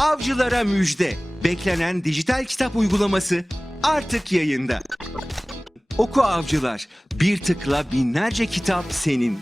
Avcılara müjde. Beklenen dijital kitap uygulaması artık yayında. Oku Avcılar. Bir tıkla binlerce kitap senin.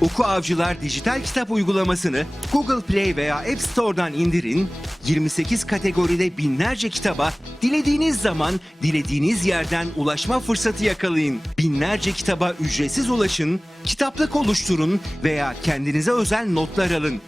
Oku Avcılar dijital kitap uygulamasını Google Play veya App Store'dan indirin. 28 kategoride binlerce kitaba dilediğiniz zaman, dilediğiniz yerden ulaşma fırsatı yakalayın. Binlerce kitaba ücretsiz ulaşın, kitaplık oluşturun veya kendinize özel notlar alın.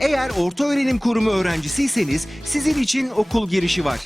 Eğer orta öğrenim kurumu öğrencisiyseniz sizin için okul girişi var.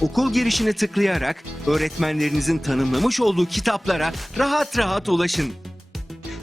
Okul girişine tıklayarak öğretmenlerinizin tanımlamış olduğu kitaplara rahat rahat ulaşın.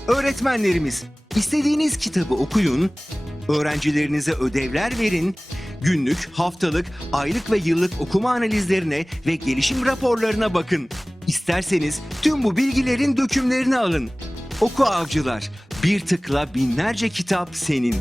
Öğretmenlerimiz, istediğiniz kitabı okuyun, öğrencilerinize ödevler verin, günlük, haftalık, aylık ve yıllık okuma analizlerine ve gelişim raporlarına bakın. İsterseniz tüm bu bilgilerin dökümlerini alın. Oku Avcılar, bir tıkla binlerce kitap senin.